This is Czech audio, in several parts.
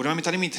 budeme mi tady mít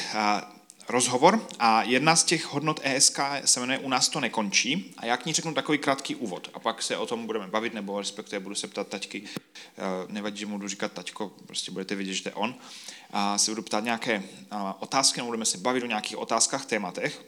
rozhovor a jedna z těch hodnot ESK se jmenuje U nás to nekončí a já k ní řeknu takový krátký úvod a pak se o tom budeme bavit, nebo respektive budu se ptat taťky, nevadí, že mu budu říkat taťko, prostě budete vidět, že to je on, a se budu ptát nějaké otázky, nebo budeme se bavit o nějakých otázkách, tématech.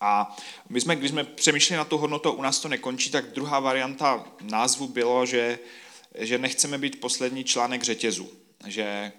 A my jsme, když jsme přemýšleli na tu hodnotu, u nás to nekončí, tak druhá varianta názvu bylo, že, že nechceme být poslední článek řetězu, že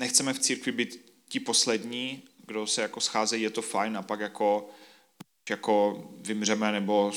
nechceme v církvi být ti poslední, kdo se jako scházejí, je to fajn a pak jako, jako vymřeme nebo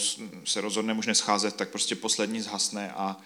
se rozhodneme už nescházet, tak prostě poslední zhasne a,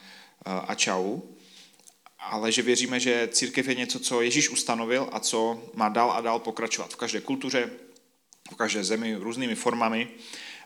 a čau. Ale že věříme, že církev je něco, co Ježíš ustanovil a co má dál a dál pokračovat v každé kultuře, v každé zemi, různými formami,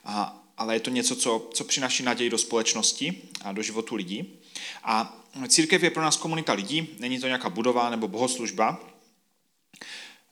a, ale je to něco, co, co přináší naději do společnosti a do životu lidí. A církev je pro nás komunita lidí, není to nějaká budova nebo bohoslužba,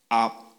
a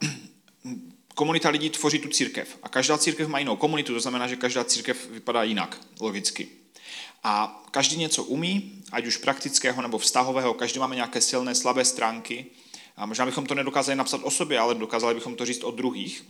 komunita lidí tvoří tu církev. A každá církev má jinou komunitu, to znamená, že každá církev vypadá jinak, logicky. A každý něco umí, ať už praktického nebo vztahového, každý máme nějaké silné, slabé stránky. A možná bychom to nedokázali napsat o sobě, ale dokázali bychom to říct o druhých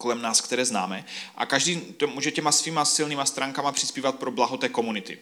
kolem nás, které známe. A každý to může těma svýma silnýma stránkama přispívat pro blaho té komunity.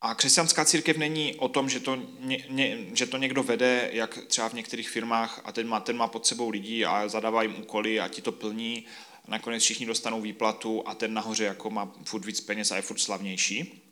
A křesťanská církev není o tom, že to, ně, ně, že to někdo vede, jak třeba v některých firmách, a ten má, ten má pod sebou lidí a zadává jim úkoly a ti to plní. A nakonec všichni dostanou výplatu a ten nahoře jako má furt víc peněz a je furt slavnější.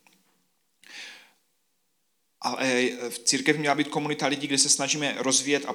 Ale v církev měla být komunita lidí, kde se snažíme rozvíjet a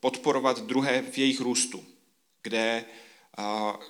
podporovat druhé v jejich růstu. Kde,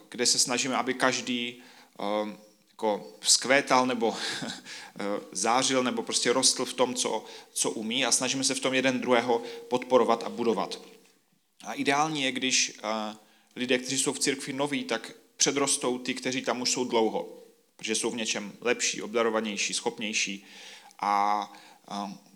kde se snažíme, aby každý jako vzkvétal nebo zářil nebo prostě rostl v tom, co, co umí a snažíme se v tom jeden druhého podporovat a budovat. A ideální je, když lidé, kteří jsou v církvi noví, tak předrostou ty, kteří tam už jsou dlouho, protože jsou v něčem lepší, obdarovanější, schopnější a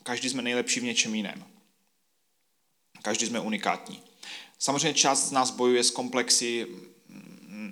každý jsme nejlepší v něčem jiném. Každý jsme unikátní. Samozřejmě část z nás bojuje s komplexy,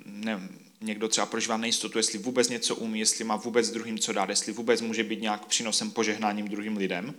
ne, někdo třeba prožívá nejistotu, jestli vůbec něco umí, jestli má vůbec druhým co dát, jestli vůbec může být nějak přínosem, požehnáním druhým lidem.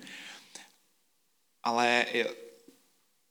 Ale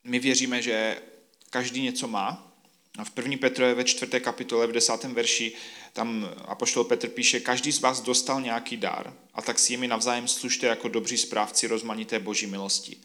my věříme, že každý něco má. A v 1. Petrové ve 4. kapitole v 10. verši tam apoštol Petr píše, každý z vás dostal nějaký dar a tak si jimi navzájem služte jako dobří správci rozmanité boží milosti.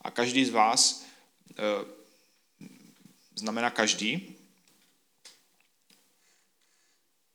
A každý z vás, e, znamená každý,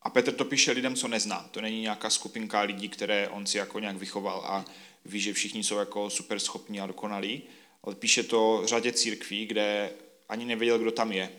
a Petr to píše lidem, co nezná. To není nějaká skupinka lidí, které on si jako nějak vychoval a ví, že všichni jsou jako super schopní a dokonalí, ale píše to řadě církví, kde ani nevěděl, kdo tam je.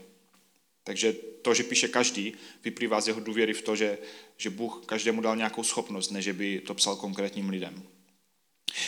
Takže to, že píše každý, vyplývá z jeho důvěry v to, že, že Bůh každému dal nějakou schopnost, než by to psal konkrétním lidem.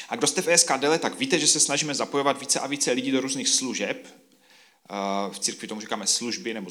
A kdo jste v ESKDL, tak víte, že se snažíme zapojovat více a více lidí do různých služeb, v církvi tomu říkáme služby nebo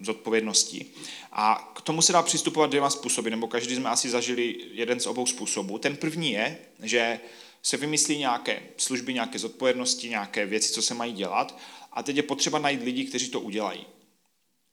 zodpovědnosti. A k tomu se dá přistupovat dvěma způsoby, nebo každý jsme asi zažili jeden z obou způsobů. Ten první je, že se vymyslí nějaké služby, nějaké zodpovědnosti, nějaké věci, co se mají dělat a teď je potřeba najít lidi, kteří to udělají.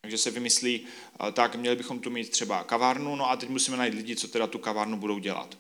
Takže se vymyslí, tak měli bychom tu mít třeba kavárnu, no a teď musíme najít lidi, co teda tu kavárnu budou dělat.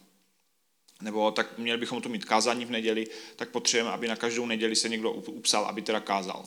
Nebo tak měli bychom tu mít kázání v neděli, tak potřebujeme, aby na každou neděli se někdo upsal, aby teda kázal.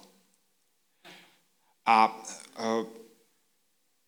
A uh,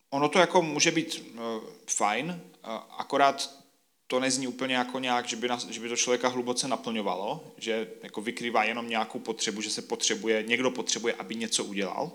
ono to jako může být uh, fajn, uh, akorát to nezní úplně jako nějak, že by, nás, že by to člověka hluboce naplňovalo, že jako vykrývá jenom nějakou potřebu, že se potřebuje, někdo potřebuje, aby něco udělal.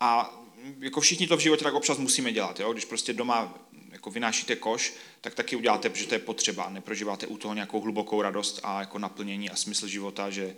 A jako všichni to v životě tak občas musíme dělat. Jo? Když prostě doma jako vynášíte koš, tak taky uděláte, protože to je potřeba. Neprožíváte u toho nějakou hlubokou radost a jako naplnění a smysl života, že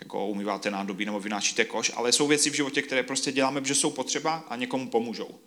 jako umýváte nádobí nebo vynášíte koš, ale jsou věci v životě, které prostě děláme, protože jsou potřeba a někomu pomůžou.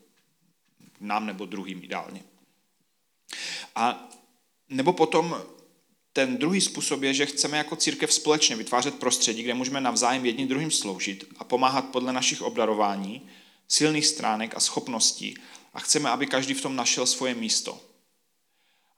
Nám nebo druhým ideálně. A nebo potom ten druhý způsob je, že chceme jako církev společně vytvářet prostředí, kde můžeme navzájem jedním druhým sloužit a pomáhat podle našich obdarování, silných stránek a schopností a chceme, aby každý v tom našel svoje místo.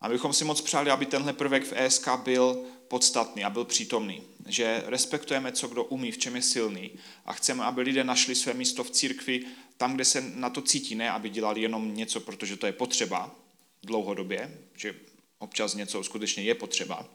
A si moc přáli, aby tenhle prvek v ESK byl podstatný a byl přítomný. Že respektujeme, co kdo umí, v čem je silný a chceme, aby lidé našli své místo v církvi tam, kde se na to cítí, ne aby dělali jenom něco, protože to je potřeba dlouhodobě, že občas něco skutečně je potřeba,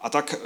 A tak eh,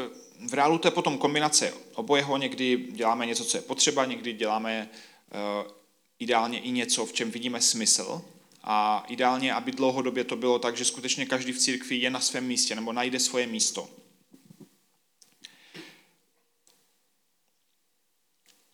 v reálu to je potom kombinace obojeho, někdy děláme něco, co je potřeba, někdy děláme uh, ideálně i něco, v čem vidíme smysl. A ideálně, aby dlouhodobě to bylo tak, že skutečně každý v církvi je na svém místě nebo najde svoje místo.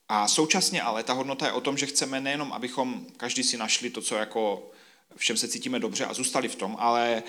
A současně ale ta hodnota je o tom, že chceme nejenom, abychom každý si našli to, co jako v čem se cítíme dobře a zůstali v tom, ale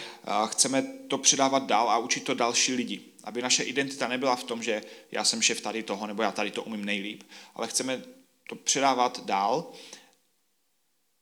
chceme to předávat dál a učit to další lidi. Aby naše identita nebyla v tom, že já jsem šéf tady toho, nebo já tady to umím nejlíp, ale chceme to předávat dál,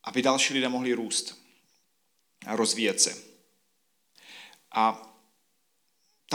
aby další lidé mohli růst a rozvíjet se. A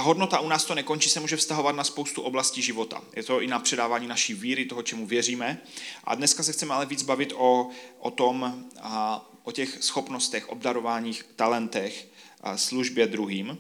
ta hodnota u nás to nekončí, se může vztahovat na spoustu oblastí života. Je to i na předávání naší víry, toho, čemu věříme. A dneska se chceme ale víc bavit o, o tom, a, o těch schopnostech, obdarováních, talentech, a službě druhým.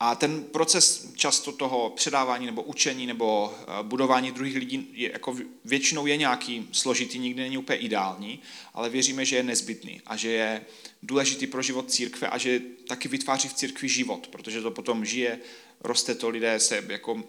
A ten proces často toho předávání nebo učení nebo eh, budování druhých lidí je, jako většinou je nějaký složitý, nikdy není úplně ideální, ale věříme, že je nezbytný a že je důležitý pro život církve a že taky vytváří v církvi život, protože to potom žije, roste to, lidé se jako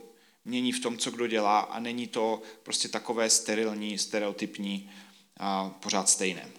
mění v tom, co kdo dělá a není to prostě takové sterilní, stereotypní a pořád stejné.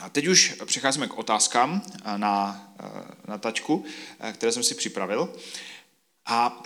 A teď už přecházíme k otázkám na, na tačku, které jsem si připravil. A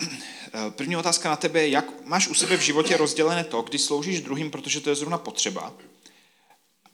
první otázka na tebe je, jak máš u sebe v životě rozdělené to, kdy sloužíš druhým, protože to je zrovna potřeba,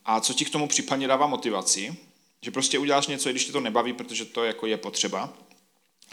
a co ti k tomu případně dává motivaci, že prostě uděláš něco, když tě to nebaví, protože to jako je potřeba.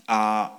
A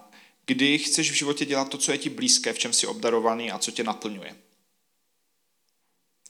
kdy chceš v životě dělat to, co je ti blízké, v čem jsi obdarovaný a co tě naplňuje.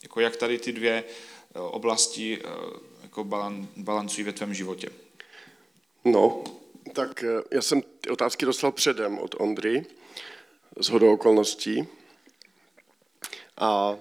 Jako jak tady ty dvě eh, oblasti eh, jako balan, balancují ve tvém životě? No, tak eh, já jsem ty otázky dostal předem od Ondry, z hodou okolností. A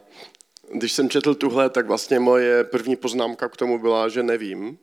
když jsem četl tuhle, tak vlastně moje první poznámka k tomu byla, že nevím.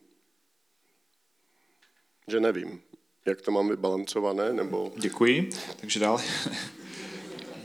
Že nevím, jak to mám vybalancované, nebo... Děkuji, takže dál.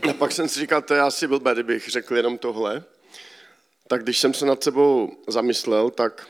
A pak jsem si říkal, to je asi blbé, kdybych řekl jenom tohle. Tak když jsem se nad sebou zamyslel, tak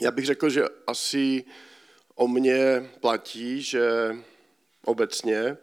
já bych řekl, že asi o mě platí, že obecně,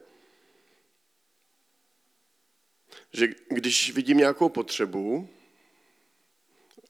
že když vidím nějakou potřebu,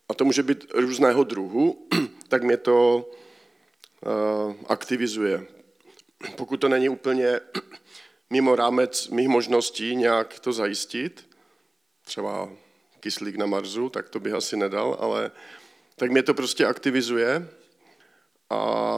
a to může být různého druhu, tak mě to uh, aktivizuje. Pokud to není úplně mimo rámec mých možností nějak to zajistit, třeba kyslík na Marsu, tak to bych asi nedal, ale tak mě to prostě aktivizuje a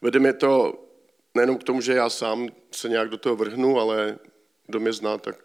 vede mě to nejenom k tomu, že já sám se nějak do toho vrhnu, ale kdo mě zná, tak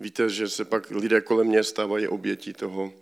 víte, že se pak lidé kolem mě stávají obětí toho,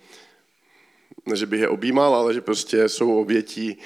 ne, že bych je objímal, ale že prostě jsou obětí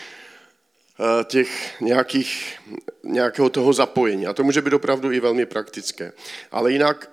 eh, těch nějakých, nějakého toho zapojení. A to může být opravdu i velmi praktické. Ale jinak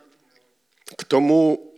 k tomu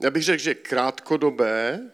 já bych řekl, že krátkodobé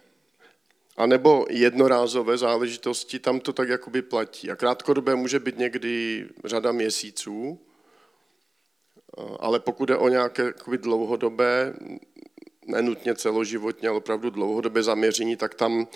anebo jednorázové záležitosti, tam to tak jakoby platí. A krátkodobé může být někdy řada měsíců, eh, ale pokud je o nějaké jakoby dlouhodobé, nenutně celoživotně, ale opravdu dlouhodobé zaměření, tak tam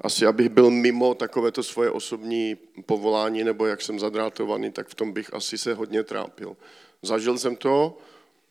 asi, abych byl mimo takovéto svoje osobní povolání, nebo jak jsem zadrátovaný, tak v tom bych asi se hodně trápil. Zažil jsem to,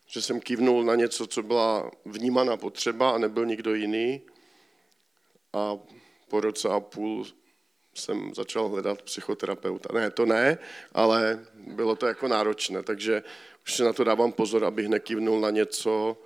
že jsem kývnul na něco, co byla vnímaná potřeba a nebyl nikdo jiný. A po roce a půl jsem začal hledat psychoterapeuta. Ne, to ne, ale bylo to jako náročné, takže už si na to dávám pozor, abych nekývnul na něco,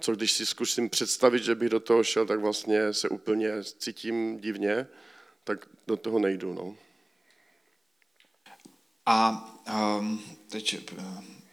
co když si zkusím představit, že bych do toho šel, tak vlastně se úplně cítím divně, tak do toho nejdu. No. A um, teď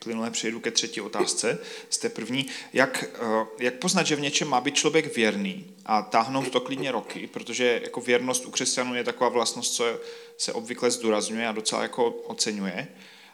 plynule přejdu ke třetí otázce té první. Jak, eh, jak poznat, že v něčem má být člověk věrný a táhnout to klidně roky, protože jako věrnost u křesťanů je taková vlastnost, co se obvykle zdůrazňuje a docela jako oceňuje.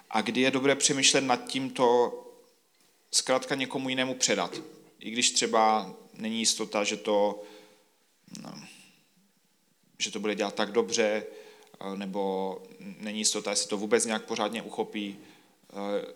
A kdy je dobré přemýšlet nad tím to zkrátka někomu jinému předat. I když třeba není jistota, že to, no, že to bude dělat tak dobře, eh, nebo není jistota, jestli to vůbec nějak pořádně uchopí,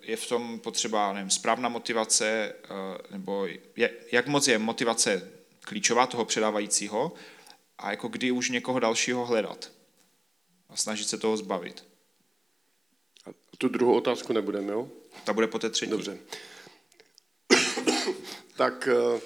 je v tom potřeba nevím, správná motivace, eh, nebo je, jak moc je motivace klíčová toho předávajícího a jako kdy už někoho dalšího hledat a snažit se toho zbavit. A tu druhou otázku nebudeme, jo? Ta bude po té třetí. Dobře. tak eh,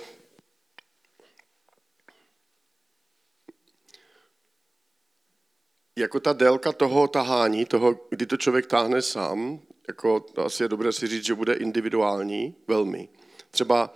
jako ta délka toho tahání, toho, kdy to člověk táhne sám, jako asi je dobré si říct, že bude individuální, velmi. Třeba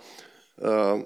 uh,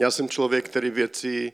já jsem člověk, který věci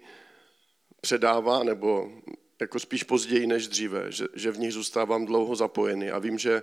předává, nebo jako spíš později než dříve, že, že v nich zůstávám dlouho zapojený a vím, že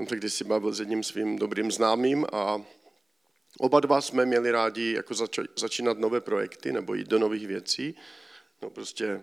uh, tak když si bavil s jedním svým dobrým známým a oba dva jsme měli rádi jako zač- začínat nové projekty nebo jít do nových věcí, no prostě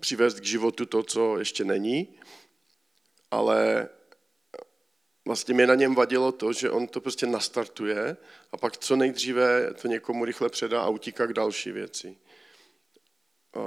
přivést k životu to, co ještě není, ale vlastně mě na něm vadilo to, že on to prostě nastartuje a pak co nejdříve to někomu rychle předá a utíká k další věci. A,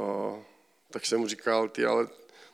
tak jsem mu říkal, ty, ale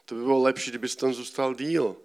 to by bylo lepší, kdybys tam zůstal díl.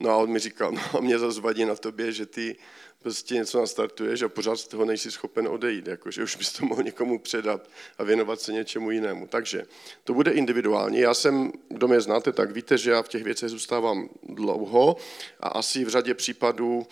No a on mi říkal, no a mě zase vadí na tobě, že ty prostě něco nastartuješ a pořád z toho nejsi schopen odejít, jakože už bys to mohl někomu předat a věnovat se něčemu jinému. Takže to bude individuální. Já jsem, kdo mě znáte, tak víte, že já v těch věcech zůstávám dlouho a asi v řadě případů,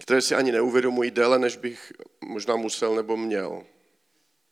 které si ani neuvědomují déle, než bych možná musel nebo měl.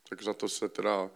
Tak za to se teda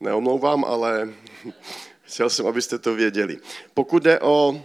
neomlouvám, ale chtěl jsem, abyste to věděli. Pokud jde o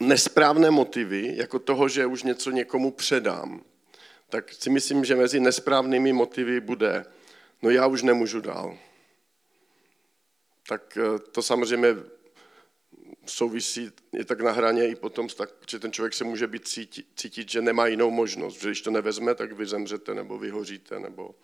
nesprávné motivy, jako toho, že už něco někomu předám, tak si myslím, že mezi nesprávnými motivy bude, no já už nemůžu dál. Tak eh, to samozřejmě souvisí, je tak na hraně i potom, že ten člověk se může být cítit, cítit, že nemá jinou možnost, že když to nevezme, tak vy zemřete nebo vyhoříte nebo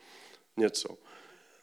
něco.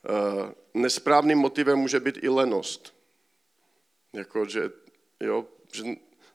Eh, nesprávným motivem může být i lenost. Jako, že, jo, že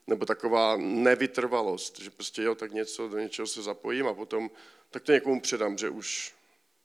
nebo taková nevytrvalost, že prostě jo, tak něco, do něčeho se zapojím a potom tak to někomu předám, že už,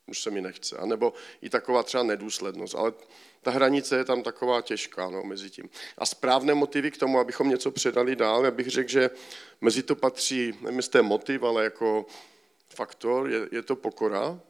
už se mi nechce. A nebo i taková třeba nedůslednost, ale ta hranice je tam taková těžká no, mezi tím. A správné motivy k tomu, abychom něco předali dál, já bych řekl, že mezi to patří, nevím, jestli je motiv, ale jako faktor, je, je to pokora.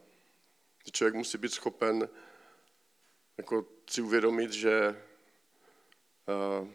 Člověk musí být schopen jako si uvědomit, že, uh,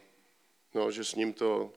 no, že s ním to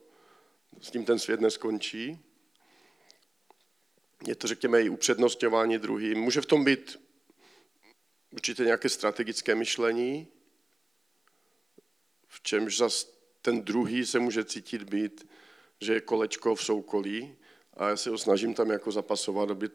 s tím ten svět neskončí. Je to, řekněme, i upřednostňování druhým. Může v tom být určitě nějaké strategické myšlení, v čemž zas ten druhý se může cítit být, že je kolečko v soukolí a já se ho snažím tam jako zapasovat, aby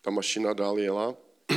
ta mašina dál jela.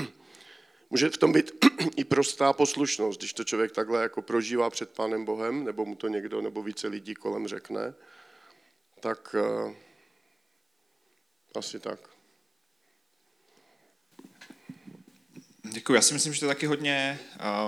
Může v tom být i prostá poslušnost, když to člověk takhle jako prožívá před Pánem Bohem, nebo mu to někdo nebo více lidí kolem řekne tak uh, asi tak. Děkuji. Já si myslím, že to je taky hodně,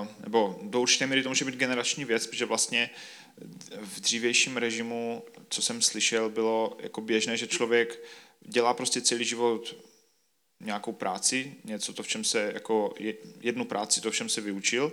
uh, nebo do určité míry to může být generační věc, protože vlastně v dřívějším režimu, co jsem slyšel, bylo jako běžné, že člověk dělá prostě celý život nějakou práci, něco to, v čem se, jako jednu práci, to, v čem se vyučil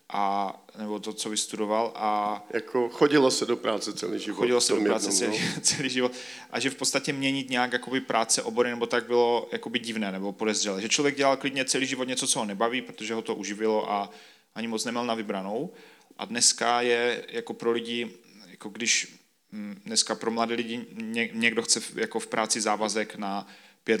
a, nebo to, co vystudoval. A jako chodilo se do práce celý život. Chodilo se do práce jednom, celý, no. celý život. A že v podstatě měnit nějak jakoby práce, obory nebo tak bylo jakoby divné nebo podezřelé. Že člověk dělal klidně celý život něco, co ho nebaví, protože ho to uživilo a ani moc neměl na vybranou. A dneska je jako pro lidi, jako když hm, dneska pro mladé lidi někdo chce jako v práci závazek na pět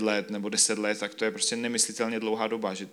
let nebo deset let, tak to je prostě nemyslitelně dlouhá doba, že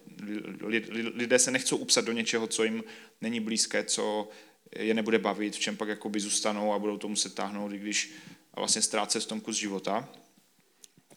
lidé se nechcou upsat do něčeho, co jim není blízké, co je nebude bavit, v čem pak jakoby zůstanou a budou to muset táhnout, i když a vlastně ztrácet v tom kus života.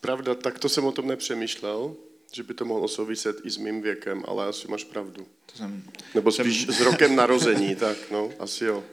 Pravda, tak to jsem o tom nepřemýšlel, že by to mohlo souviset i s mým věkem, ale asi máš pravdu. To jsem, Nebo spíš jsem... s rokem narození, tak no, asi jo.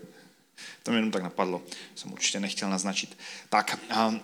To mi jenom tak napadlo, jsem určitě nechtěl naznačit. Tak. Um...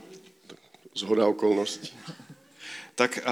Zhoda okolností tak eh,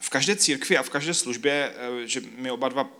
v každé církvi a v každé službě, eh, že my oba dva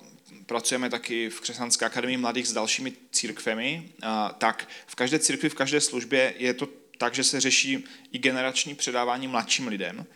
pracujeme taky v Křesťanské akademii mladých s dalšími církvemi, eh, tak v každé církvi, v každé službě je to tak, že se řeší i generační předávání mladším lidem.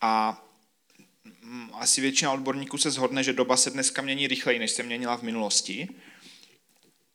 A mm, asi většina odborníků se zhodne, že doba se dneska mění rychleji, než se měnila v minulosti.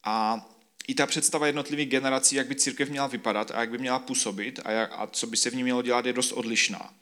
A i ta představa jednotlivých generací, jak by církev měla vypadat a jak by měla působit a, jak, a co by se v ní mělo dělat, je dost odlišná.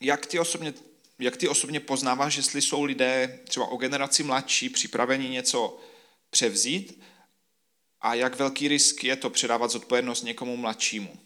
Jak ty osobně jak ty osobně poznáváš, jestli jsou lidé třeba o generaci mladší připraveni něco převzít a jak velký risk je to předávat zodpovědnost někomu mladšímu?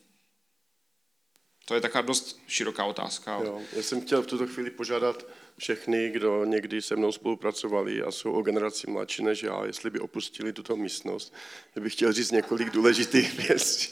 To je taková dost široká otázka. Jo, já jsem chtěl v tuto chvíli požádat všechny, kdo někdy se mnou spolupracovali a jsou o generaci mladší než já, jestli by opustili tuto místnost. Já bych chtěl říct několik důležitých věcí.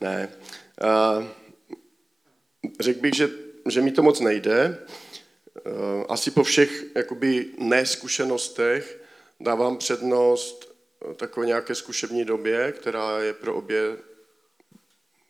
ne. Řekl bych, že, že mi to moc nejde. Asi po všech jakoby neskušenostech dávám přednost takové nějaké zkušební době, která je pro obě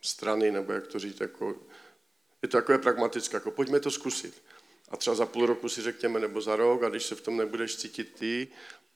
strany, nebo jak to říct, jako, je to takové pragmatické, jako pojďme to zkusit. A třeba za půl roku si řekněme, nebo za rok, a když se v tom nebudeš cítit ty,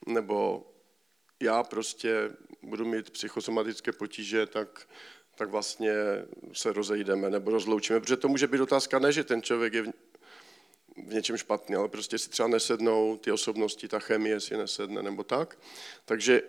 nebo já prostě budu mít psychosomatické potíže, tak, tak vlastně se rozejdeme nebo rozloučíme. Protože to může být otázka ne, že ten člověk je v, v něčem špatný, ale prostě si třeba nesednou ty osobnosti, ta chemie si nesedne nebo tak. Takže,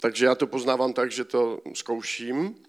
takže já to poznávám tak, že to zkouším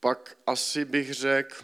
pak asi bych řekl,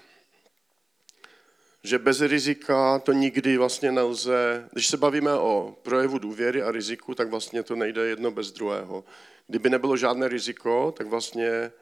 že bez rizika to nikdy vlastně nelze, když se bavíme o projevu důvěry a riziku, tak vlastně to nejde jedno bez druhého. Kdyby nebylo žádné riziko, tak vlastně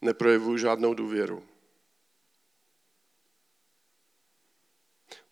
neprojevuju žádnou důvěru.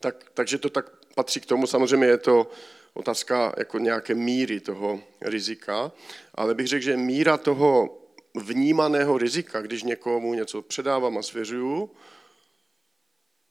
Tak, takže to tak patří k tomu, samozřejmě je to otázka jako nějaké míry toho rizika, ale bych řekl, že míra toho vnímaného rizika, když někomu něco předávám a svěřuju,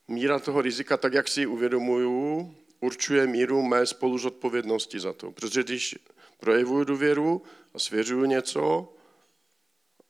míra toho rizika, tak jak si ji uvědomuju, určuje míru mé spoluzodpovědnosti za to. Protože když projevuju důvěru a svěřuju něco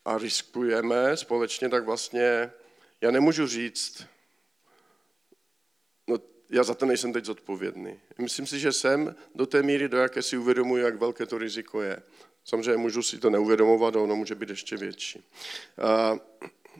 a riskujeme společně, tak vlastně já nemůžu říct, no já za to nejsem teď zodpovědný. Myslím si, že jsem do té míry, do jaké si uvědomuji, jak velké to riziko je. Samozřejmě můžu si to neuvědomovat, ono může být ještě větší.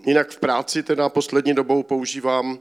Jinak v práci teda poslední dobou používám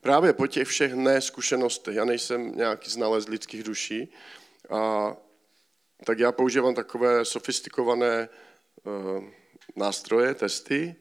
právě po těch všech neskušenostech. Já nejsem nějaký znalec lidských duší, a, tak já používám takové sofistikované uh, nástroje, testy,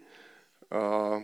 a,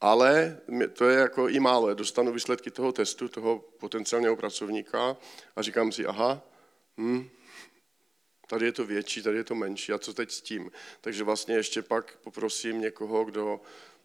ale to je jako i málo. Dostanu výsledky toho testu, toho potenciálního pracovníka a říkám si, aha, hm, Tady je to větší, tady je to menší. A co teď s tím? Takže vlastně ještě pak poprosím někoho, kdo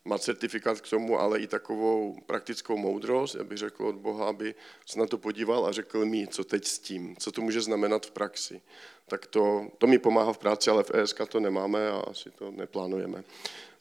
má certifikát k tomu, ale i takovou praktickou moudrost, bych řekl od Boha, aby se na to podíval a řekl mi, co teď s tím, co to může znamenat v praxi. Tak to, to mi pomáhá v práci, ale v ESK to nemáme a asi to neplánujeme.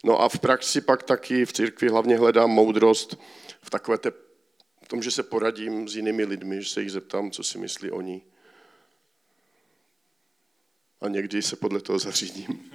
No a v praxi pak taky v církvi hlavně hledám moudrost v takové té, v tom, že se poradím s jinými lidmi, že se jich zeptám, co si myslí oni a někdy se podle toho zařídím.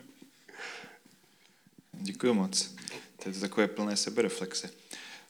Děkuji moc. To je to takové plné sebereflexe.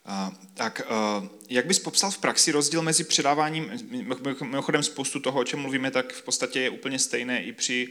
Uh, tak uh, jak bys popsal v praxi rozdíl mezi předáváním, mimochodem spoustu toho, o čem mluvíme, tak v podstatě je úplně stejné i při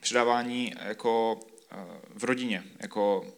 předávání jako uh, v rodině, jako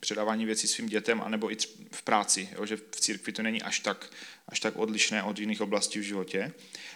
předávání věcí svým dětem, anebo i v práci, jo, že v církvi to není až tak, až tak odlišné od jiných oblastí v životě.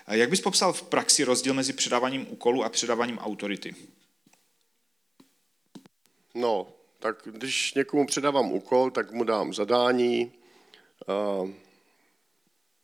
Jak bys popsal v praxi rozdíl mezi předáváním úkolu a předáváním autority? No, tak když někomu předávám úkol, tak mu dám zadání,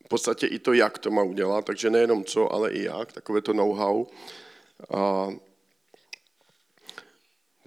v podstatě i to, jak to má udělat, takže nejenom co, ale i jak, takové to know-how.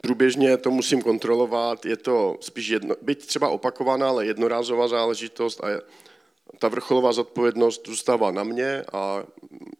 Průběžně to musím kontrolovat, je to spíš jedno, byť třeba opakovaná, ale jednorázová záležitost a ta vrcholová zodpovědnost zůstává na mě a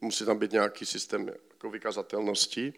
musí tam být nějaký systém jako vykazatelnosti.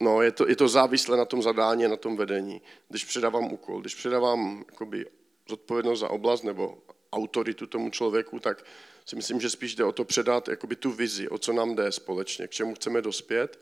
No, je to, je to závislé na tom zadání, na tom vedení. Když předávám úkol, když předávám jakoby, zodpovědnost za oblast nebo autoritu tomu člověku, tak si myslím, že spíš jde o to předat jakoby, tu vizi, o co nám jde společně, k čemu chceme dospět,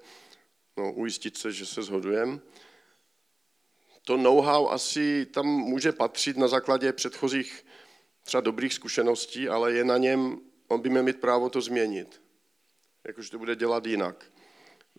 no, ujistit se, že se shodujeme. To know-how asi tam může patřit na základě předchozích třeba dobrých zkušeností, ale je na něm, on by měl mít právo to změnit. Jakože to bude dělat jinak.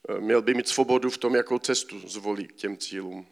Eh, měl by mít svobodu v tom, jakou cestu zvolí k těm cílům.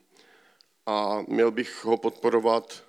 A měl bych ho podporovat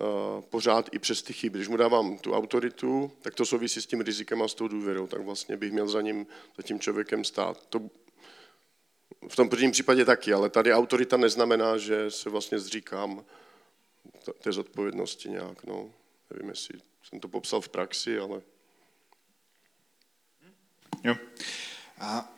uh, pořád i přes ty chyby. Když mu dávám tu autoritu, tak to souvisí s tím rizikem a s tou důvěrou, tak vlastně bych měl za ním, za tím člověkem stát. To, v tom prvním případě taky, ale tady autorita neznamená, že se vlastně zříkám té zodpovědnosti nějak. No. Nevím, jestli jsem to popsal v praxi, ale... Jo. A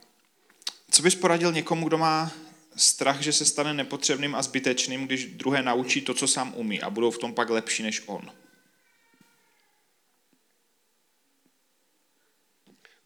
co bys poradil někomu, kdo má strach, že se stane nepotřebným a zbytečným, když druhé naučí to, co sám umí a budou v tom pak lepší než on?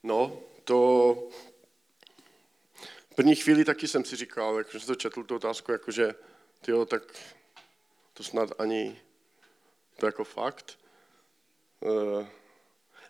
No, to v první chvíli taky jsem si říkal, jak jsem to četl, tu otázku, jakože, tyjo, tak to snad ani, to jako fakt. Uh,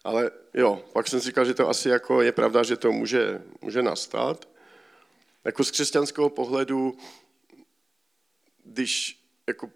ale jo, pak jsem si říkal, že to asi jako je pravda, že to může, může nastat. Jako z křesťanského pohledu, když jako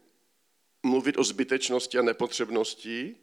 mluvit o zbytečnosti a nepotřebnosti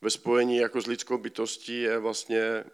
ve spojení jako s lidskou bytostí je vlastně,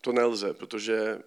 to nelze, protože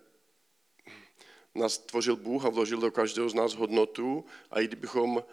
nás tvořil Bůh a vložil do každého z nás hodnotu a i kdybychom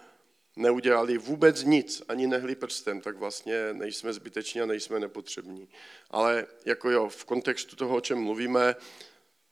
neudělali vůbec nic, ani nehli prstem, tak vlastně nejsme zbyteční a nejsme nepotřební. Ale jako jo, v kontextu toho, o čem mluvíme,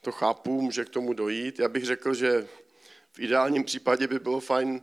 to chápu, může k tomu dojít. Já bych řekl, že v ideálním případě by bylo fajn,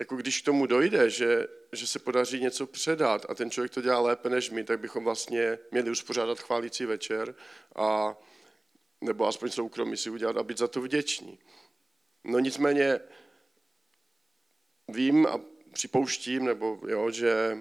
jako když k tomu dojde, že, že se podaří něco předat a ten člověk to dělá lépe než my, tak bychom vlastně měli uspořádat chválící večer a nebo aspoň soukromí si udělat a být za to vděční. No nicméně vím a připouštím, nebo jo, že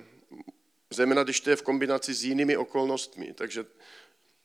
zejména když to je v kombinaci s jinými okolnostmi, takže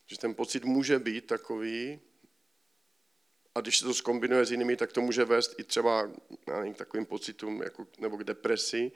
že ten pocit může být takový, a když se to skombinuje s jinými, tak to může vést i třeba nevím, k takovým pocitům jako, nebo k depresi.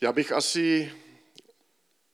Já bych asi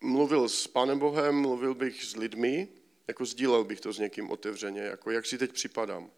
mluvil s Pánem Bohem, mluvil bych s lidmi, jako sdílel bych to s někým otevřeně, jako jak si teď připadám.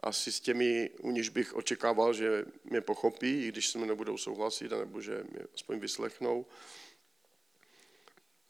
Asi s těmi, u níž bych očekával, že mě pochopí, i když se mi nebudou souhlasit, nebo že mě aspoň vyslechnou.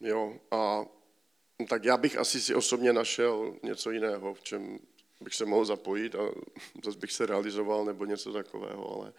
Jo, a tak já bych asi si osobně našel něco jiného, v čem bych se mohl zapojit a zase bych se realizoval nebo něco takového, ale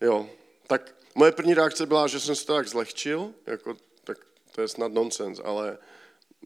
jo. Tak moje první reakce byla, že jsem se tak zlehčil, jako, tak to je snad nonsens, ale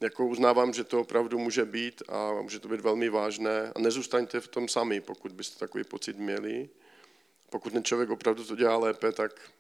jako uznávám, že to opravdu může být a může to být velmi vážné a nezůstaňte v tom sami, pokud byste takový pocit měli. Pokud ten člověk opravdu to dělá lépe, tak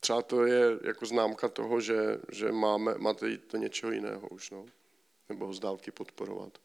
třeba to je jako známka toho, že, že máme, máte jít to něčeho jiného už, no. nebo ho z dálky podporovat.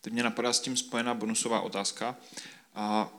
Teď mě napadá s tím spojená bonusová otázka. A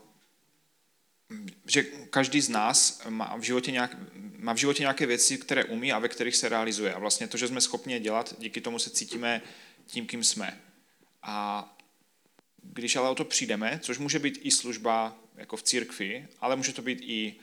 že každý z nás má v, životě nějak, má v životě nějaké věci, které umí a ve kterých se realizuje. A vlastně to, že jsme schopni je dělat, díky tomu se cítíme tím, kým jsme. A když ale o to přijdeme, což může být i služba jako v církvi, ale může to být i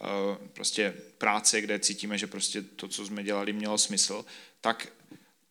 uh, prostě práce, kde cítíme, že prostě to, co jsme dělali, mělo smysl, tak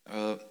uh,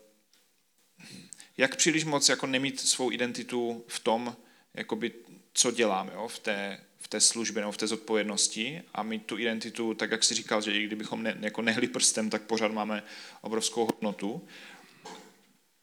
jak příliš moc jako nemít svou identitu v tom, jakoby, co dělám jo, v, té, v té službě nebo v té zodpovědnosti a mít tu identitu, tak jak si říkal, že i kdybychom ne, jako nehli prstem, tak pořád máme obrovskou hodnotu.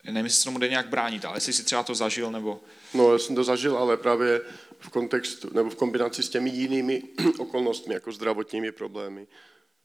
Nevím, jestli se tomu jde nějak bránit, ale jestli si třeba to zažil, nebo... No, já jsem to zažil, ale právě v kontextu, nebo v kombinaci s těmi jinými okolnostmi, jako zdravotními problémy,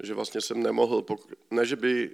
že vlastně jsem nemohl, pokr- ne, že by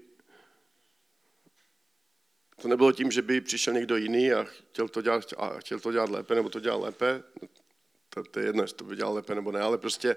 to nebylo tím, že by přišel někdo jiný a chtěl to dělat, a chtěl to dělat lépe, nebo to dělal lépe. To, to je jedno, jestli to by dělal lépe nebo ne, ale prostě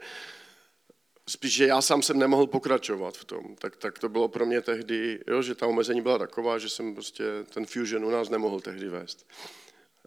spíš, že já sám jsem nemohl pokračovat v tom. Tak, tak to bylo pro mě tehdy, jo, že ta omezení byla taková, že jsem prostě ten fusion u nás nemohl tehdy vést.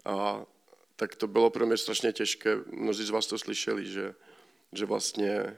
A tak to bylo pro mě strašně těžké. Mnozí z vás to slyšeli, že, že vlastně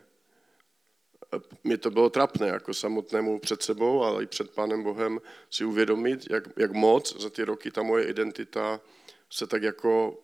mi to bylo trapné jako samotnému před sebou, ale i před Pánem Bohem si uvědomit, jak, jak moc za ty roky ta moje identita se tak jako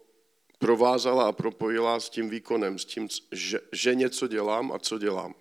provázala a propojila s tím výkonem, s tím, že, že něco dělám a co dělám.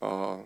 A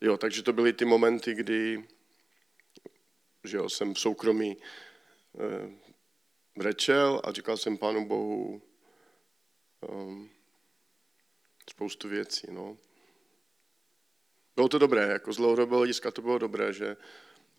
jo, takže to byly ty momenty, kdy že jo, jsem v soukromí eh, brečel a říkal jsem Pánu Bohu, um, spoustu věcí. No. Bylo to dobré, jako z dlouhodobého hlediska to bylo dobré, že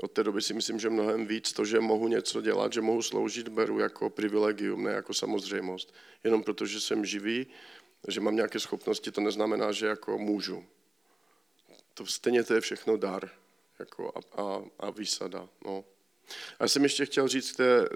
od té doby si myslím, že mnohem víc to, že mohu něco dělat, že mohu sloužit, beru jako privilegium, ne jako samozřejmost. Jenom protože jsem živý, že mám nějaké schopnosti, to neznamená, že jako můžu. To stejně to je všechno dar jako a, a, a výsada. No. A já jsem ještě chtěl říct, té,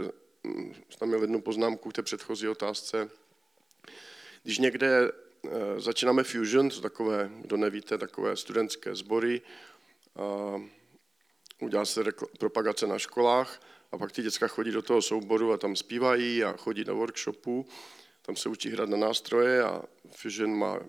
tam měl jednu poznámku k té předchozí otázce. Když někde eh, začínáme Fusion, to takové, kdo nevíte, takové studentské sbory. Udělá se propagace na školách a pak ty děcka chodí do toho souboru a tam zpívají a chodí do workshopu. Tam se učí hrát na nástroje a Fusion má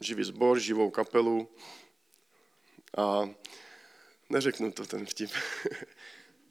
živý sbor, živou kapelu. A neřeknu to ten vtip.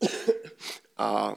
a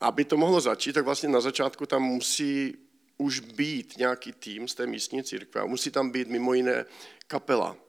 aby to mohlo začít, tak vlastně na začátku tam musí už být nějaký tým z té místní církve a musí tam být mimo jiné kapela.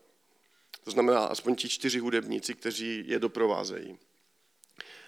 To znamená aspoň ti čtyři hudebníci, kteří je doprovázejí.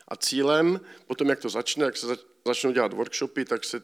A cílem, potom jak to začne, jak se začnou dělat workshopy, tak se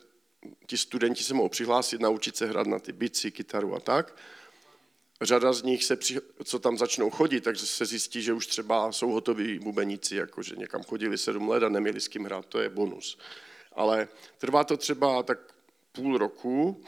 ti studenti se mohou přihlásit, naučit se hrát na ty bici, kytaru a tak. Řada z nich, se, co tam začnou chodit, tak se zjistí, že už třeba jsou hotoví bubeníci, jakože někam chodili sedm let a neměli s kým hrát, to je bonus. Ale trvá to třeba tak půl roku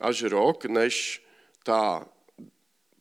až rok, než ta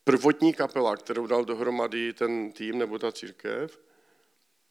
prvotní kapela, kterou dal dohromady ten tým nebo ta církev,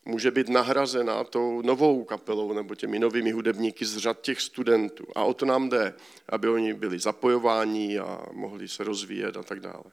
může být nahrazena tou novou kapelou nebo těmi novými hudebníky z řad těch studentů. A o to nám jde, aby oni byli zapojováni a mohli se rozvíjet a tak dále.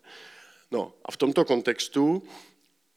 No a v tomto kontextu,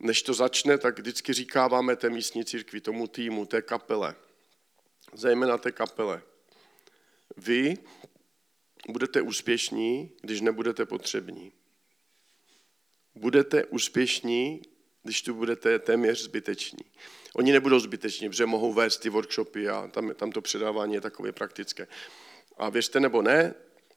než to začne, tak vždycky říkáváme té místní církvi, tomu týmu, té kapele, zejména té kapele. Vy budete úspěšní, když nebudete potřební. Budete úspěšní, když tu budete téměř zbyteční. Oni nebudou zbyteční, protože mohou vést ty workshopy a tam, tam to předávání je takové praktické. A věřte nebo ne,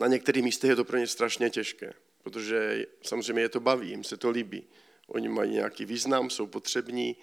na některých místech je to pro ně strašně těžké, protože samozřejmě je to baví, jim se to líbí. Oni mají nějaký význam, jsou potřební,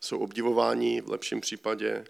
jsou obdivováni v lepším případě.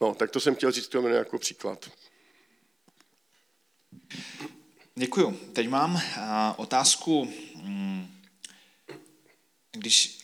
No, tak to jsem chtěl říct tomu jako příklad. Děkuju. Teď mám otázku mm, když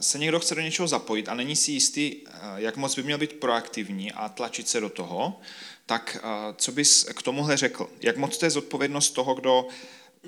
se někdo chce do něčeho zapojit a není si jistý, jak moc by měl být proaktivní a tlačit se do toho, tak co bys k tomuhle řekl? Jak moc to je zodpovědnost toho, kdo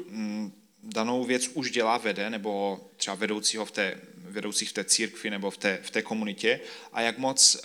mm, danou věc už dělá, vede, nebo třeba vedoucího v té, vedoucích v té církvi nebo v té, v té komunitě a jak moc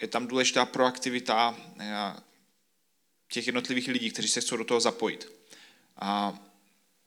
je tam důležitá proaktivita těch jednotlivých lidí, kteří se chcou do toho zapojit. A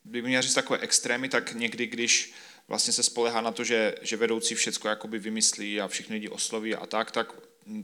by měl říct takové extrémy, tak někdy, když vlastně se spolehá na to, že, že vedoucí všecko jakoby vymyslí a všechny lidi osloví a tak, tak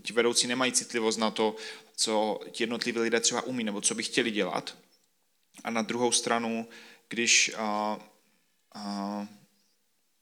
ti vedoucí nemají citlivost na to, co ti jednotliví lidé třeba umí nebo co by chtěli dělat. A na druhou stranu, když a, a,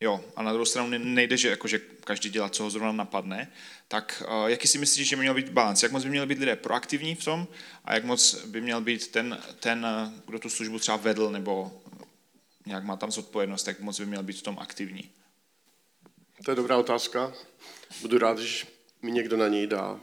jo, a na druhou stranu nejde, že, jako, že každý dělá, co ho zrovna napadne, tak a, jaký si myslíš, že by měl být balans? Jak moc by měli být lidé proaktivní v tom a jak moc by měl být ten, ten kdo tu službu třeba vedl nebo nějak má tam zodpovědnost, tak moc by měl být v tom aktivní? To je dobrá otázka. Budu rád, když mi někdo na něj dá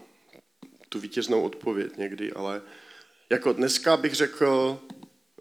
tu vítěznou odpověď někdy, ale jako dneska bych řekl,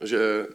že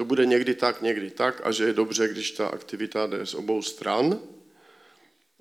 to bude někdy tak, někdy tak a že je dobře, když ta aktivita jde z obou stran.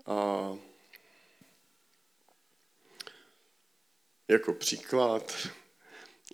A jako příklad,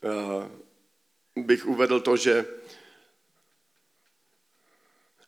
bych uvedl to, že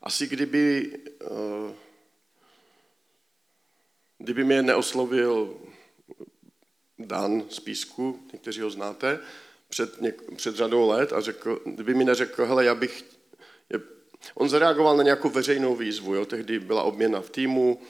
asi kdyby, eh, kdyby mě neoslovil Dan z Písku, někteří ho znáte, před, něk, před řadou let a řekl, kdyby mi neřekl, hele, já bych, je, on zareagoval na nějakou veřejnou výzvu, jo, tehdy byla obměna v týmu,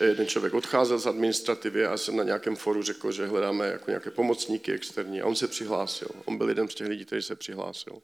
jeden člověk odcházel z administrativy a jsem na nějakém foru řekl, že hledáme jako nějaké pomocníky externí a on se přihlásil. On byl jeden z těch lidí, který se přihlásil.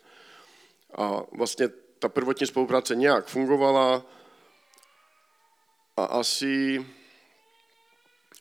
A vlastně ta prvotní spolupráce nějak fungovala a asi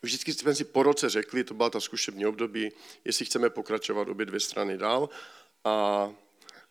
vždycky jsme si po roce řekli, to byla ta zkušební období, jestli chceme pokračovat obě dvě strany dál. A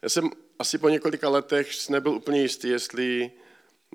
já jsem asi po několika letech nebyl úplně jistý, jestli,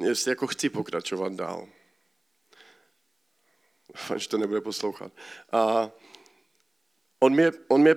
jestli jako chci pokračovat dál že to nebude poslouchat. A on mě, on mě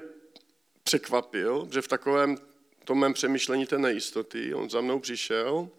překvapil, že v takovém tom mém přemýšlení té nejistoty, on za mnou přišel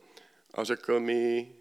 a řekl mi,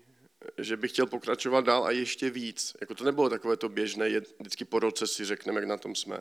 že bych chtěl pokračovat dál a ještě víc. Jako to nebylo takové to běžné, vždycky po roce si řekneme, jak na tom jsme.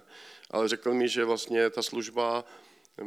Ale řekl mi, že vlastně ta služba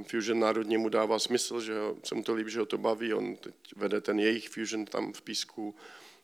Fusion národní mu dává smysl, že se mu to líbí, že ho to baví, on teď vede ten jejich Fusion tam v Písku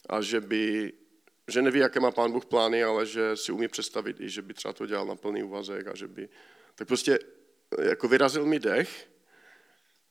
a že by že neví, jaké má pán Bůh plány, ale že si umí představit i, že by třeba to dělal na plný úvazek a že by... Tak prostě jako vyrazil mi dech,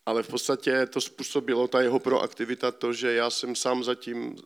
ale v podstatě to způsobilo ta jeho proaktivita to, že já jsem sám zatím,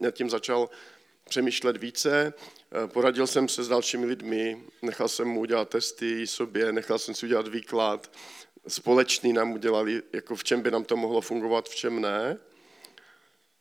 nad tím začal přemýšlet více, poradil jsem se s dalšími lidmi, nechal jsem mu udělat testy sobě, nechal jsem si udělat výklad, společný nám udělali, jako v čem by nám to mohlo fungovat, v čem ne.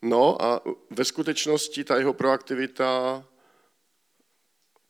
No a ve skutečnosti ta jeho proaktivita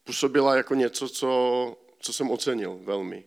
působila jako něco, co, co jsem ocenil velmi.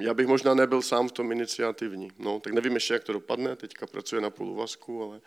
Já bych možná nebyl sám v tom iniciativní. No, tak nevím ještě, jak to dopadne, teďka pracuje na půluvazku, ale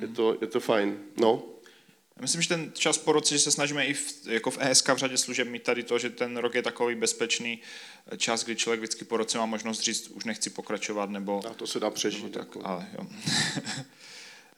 je to, je to fajn. No. Myslím, že ten čas po roce, že se snažíme i v, jako v ESK v řadě služeb mít tady to, že ten rok je takový bezpečný čas, kdy člověk vždycky po roce má možnost říct, už nechci pokračovat, nebo... A to se dá přežít. Tak, jako. ale jo.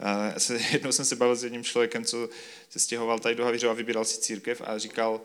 se, jednou jsem se bavil s jedním člověkem, co se stěhoval tady do Havířova, vybíral si církev a říkal,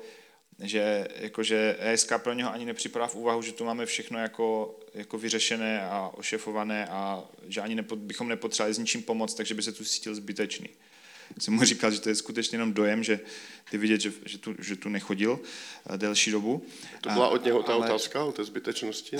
že, jako, že ESK pro něho ani nepřipadá v úvahu, že tu máme všechno jako, jako vyřešené a ošefované a že ani nepo, bychom nepotřebovali s ničím pomoct, takže by se tu cítil zbytečný. Jsem mu říkal, že to je skutečně jenom dojem, že ty vidět, že, že, tu, že tu nechodil eh, delší dobu. To byla od něho ta ale... otázka o té zbytečnosti?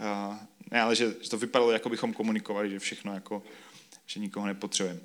ne, ale že, že to vypadalo, jako bychom komunikovali, že všechno jako že nikoho nepotřebujeme.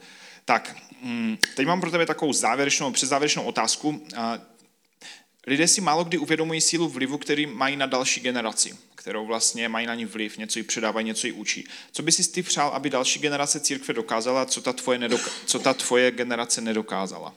Tak, mm, teď mám pro tebe takovou závěrečnou, předzávěrečnou otázku. Lidé si málo kdy uvědomují sílu vlivu, který mají na další generaci, kterou vlastně mají na ní vliv, něco jí předávají, něco jí učí. Co by si ty přál, aby další generace církve dokázala, co ta tvoje, nedoka- co ta tvoje generace nedokázala?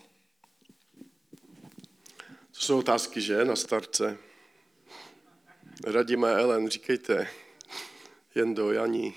To jsou otázky, že, na starce. Radíme Ellen, říkejte. Jen do Janí.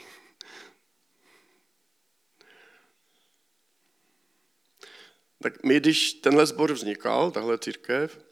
Tak my, když tenhle sbor vznikal, tahle církev,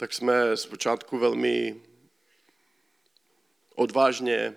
tak jsme zpočátku velmi odvážně,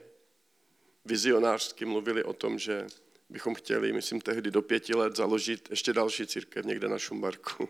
vizionářsky mluvili o tom, že bychom chtěli, myslím, tehdy do pěti let založit ještě další církev někde na Šumbarku.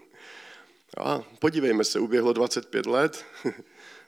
A podívejme se, uběhlo 25 let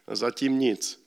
a zatím nic.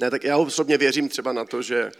Ne, tak já osobně věřím třeba na to, že,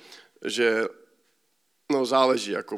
že no, záleží, jako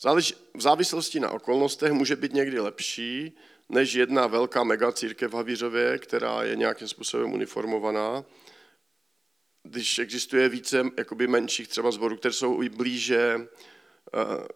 záleží, v závislosti na okolnostech může být někdy lepší, než jedna velká megacírkev v Havířově, která je nějakým způsobem uniformovaná. Když existuje více jakoby menších třeba zborů, které jsou i blíže eh,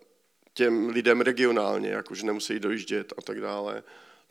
těm lidem regionálně, jakože nemusí dojíždět a tak dále.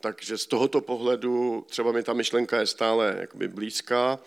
Takže z tohoto pohledu třeba mi ta myšlenka je stále jakoby blízká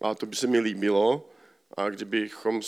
a to by se mi líbilo. A kdybychom,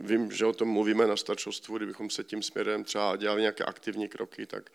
vím, že o tom mluvíme na staršostvu, kdybychom se tím směrem třeba dělali nějaké aktivní kroky, tak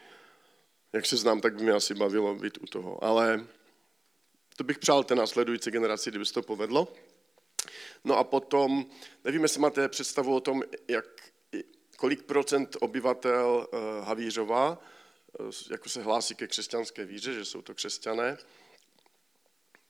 jak se znám, tak by mě asi bavilo být u toho. Ale to bych přál té následující generaci, kdyby se to povedlo. No a potom, nevím, jestli máte představu o tom, jak, kolik procent obyvatel eh, Havířova eh, jako se hlásí ke křesťanské víře, že jsou to křesťané.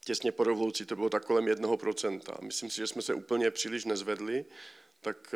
Těsně po revoluci to bylo tak kolem jednoho procenta. Myslím si, že jsme se úplně příliš nezvedli, tak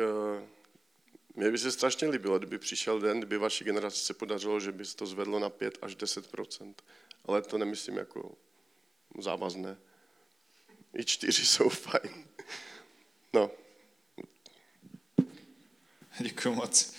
mě by se strašně líbilo, kdyby přišel den, kdyby vaší generaci se podařilo, že by se to zvedlo na 5 až 10% Ale to nemyslím jako závazné. I čtyři jsou fajn. No. Děkuji moc.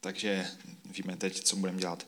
Takže víme teď, co budeme dělat.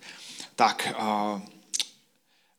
Tak, uh,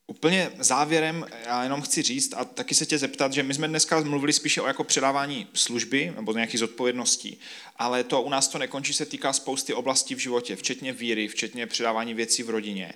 Úplně závěrem já jenom chci říct a taky se tě zeptat, že my jsme dneska mluvili spíše o jako předávání služby nebo nějakých zodpovědností, ale to u nás to nekončí, se týká spousty oblastí v životě, včetně víry, včetně předávání věcí v rodině.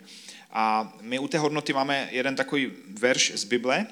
A my u té hodnoty máme jeden takový verš z Bible,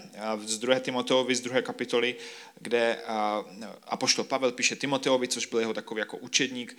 z 2. Timoteovi, z 2. kapitoly, kde apoštol Pavel píše Timoteovi, což byl jeho takový jako učedník,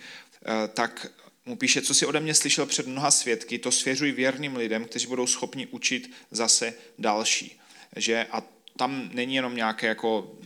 tak mu píše, co si ode mě slyšel před mnoha svědky, to svěřuj věrným lidem, kteří budou schopni učit zase další. Že, a tam není jenom nějaké jako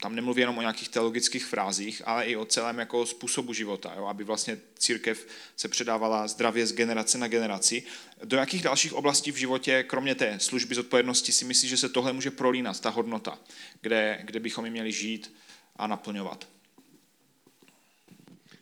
tam nemluví jenom o nějakých teologických frázích, ale i o celém jako způsobu života, jo? aby vlastně církev se předávala zdravě z generace na generaci. Do jakých dalších oblastí v životě, kromě té služby zodpovědnosti, si myslíš, že se tohle může prolínat, ta hodnota, kde, kde bychom ji měli žít a naplňovat?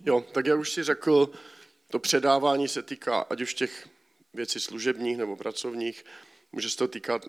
Jo, tak já už si řekl, to předávání se týká ať už těch věcí služebních nebo pracovních, může se to týkat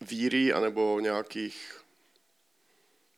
víry anebo nějakých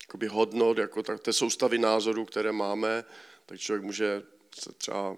jakoby hodnot, jako tak, té soustavy názorů, které máme, tak člověk může se třeba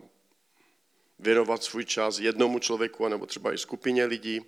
věnovat svůj čas jednomu člověku, nebo třeba i skupině lidí.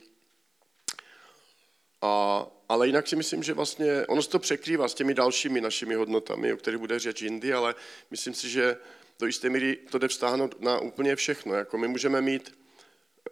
A, ale jinak si myslím, že vlastně ono se to překrývá s těmi dalšími našimi hodnotami, o kterých bude řeč jindy, ale myslím si, že do jisté míry to jde vztáhnout na úplně všechno. Jako my můžeme mít,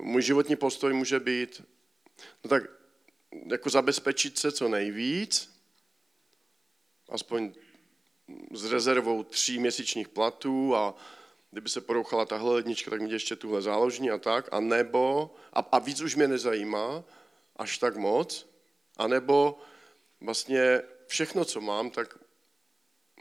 můj životní postoj může být, no tak jako zabezpečit se co nejvíc, aspoň s rezervou tří měsíčních platů a kdyby se porouchala tahle lednička, tak mít ještě tuhle záložní a tak, a nebo, a, a víc už mě nezajímá, až tak moc, a nebo vlastně všechno, co mám, tak,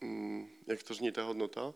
mm, jak to zní ta hodnota?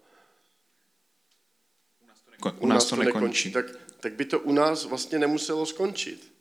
U nás to nekončí. Tak, tak by to u nás vlastně nemuselo skončit.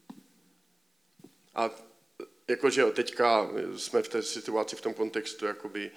A jakože teďka jsme v té situaci, v tom kontextu jakoby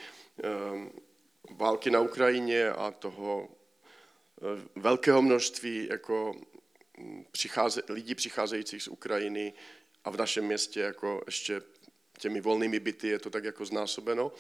um, války na Ukrajině a toho uh, velkého množství jako mm, přicháze, lidí přicházejících z Ukrajiny a v našem městě jako ještě těmi volnými byty je to tak jako znásobeno. A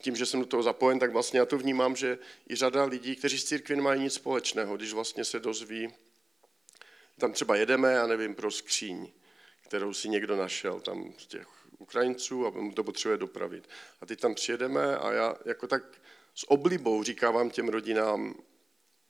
tím, že jsem do toho zapojen, tak vlastně já to vnímám, že i řada lidí, kteří s církví nemají nic společného, když vlastně se dozví, tam třeba jedeme, já nevím, pro skříň, kterou si někdo našel tam z těch Ukrajinců a mu to potřebuje dopravit. A teď tam přijedeme a já jako tak s oblibou říkávám těm rodinám,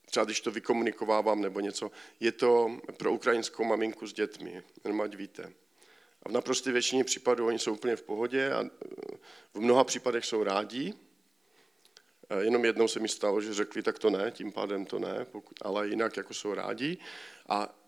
třeba když to vykomunikovávám nebo něco, je to pro ukrajinskou maminku s dětmi, jenom ať víte. A v naprosté většině případů oni jsou úplně v pohodě a v mnoha případech jsou rádi. Jenom jednou se mi stalo, že řekli, tak to ne, tím pádem to ne, pokud, ale jinak jako jsou rádi. A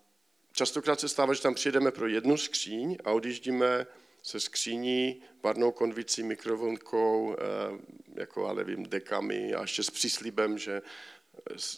častokrát se stává, že tam přijedeme pro jednu skříň a odjíždíme se skříní, parnou konvicí, mikrovlnkou, jako, já nevím, dekami a ještě s příslibem, že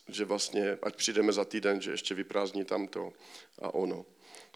že vlastně, ať přijdeme za týden, že ještě vyprázdní tamto a ono.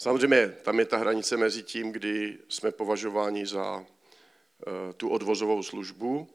Samozřejmě tam je ta hranice mezi tím, kdy jsme považováni za eh, tu odvozovou službu,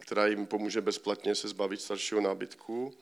která jim pomůže bezplatně se zbavit staršího nábytku,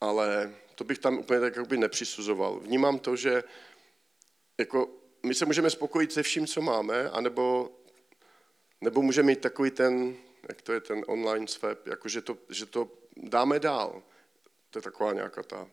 ale to bych tam úplně tak jakoby nepřisuzoval. Vnímám to, že jako my se můžeme spokojit se vším, co máme, anebo, nebo můžeme mít takový ten, jak to je ten online swap, jako že to, že to dáme dál. To je taková nějaká ta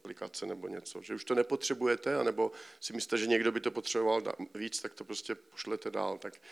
aplikace nebo něco, že už to nepotřebujete, anebo si myslíte, že někdo by to potřeboval víc, tak to prostě pošlete dál. Tak,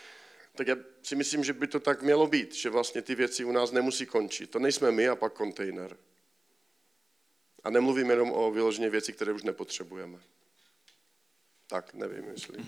tak já si myslím, že by to tak mělo být, že vlastně ty věci u nás nemusí končit. To nejsme my a pak kontejner. A nemluvím jenom o vyloženě věci, které už nepotřebujeme. Tak, nevím, jestli...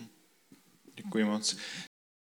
Děkuji moc.